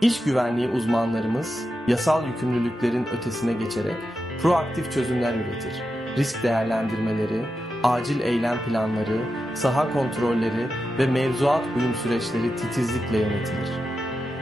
İş güvenliği uzmanlarımız yasal yükümlülüklerin ötesine geçerek proaktif çözümler üretir. Risk değerlendirmeleri, acil eylem planları, saha kontrolleri ve mevzuat uyum süreçleri titizlikle yönetilir.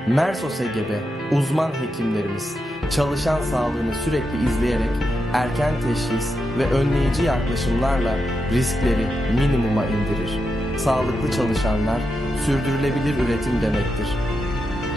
Merso SGB uzman hekimlerimiz çalışan sağlığını sürekli izleyerek erken teşhis ve önleyici yaklaşımlarla riskleri minimuma indirir. Sağlıklı çalışanlar sürdürülebilir üretim demektir.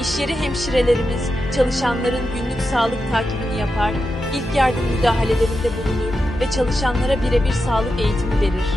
İş yeri hemşirelerimiz çalışanların günlük sağlık takibini yapar, ilk yardım müdahalelerinde bulunur ve çalışanlara birebir sağlık eğitimi verir.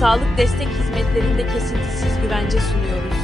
Sağlık destek hizmetlerinde kesintisiz güvence sunuyoruz.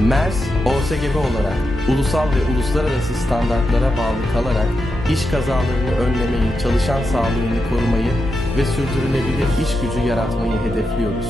MERS, OSGB olarak ulusal ve uluslararası standartlara bağlı kalarak iş kazalarını önlemeyi, çalışan sağlığını korumayı ve sürdürülebilir iş gücü yaratmayı hedefliyoruz.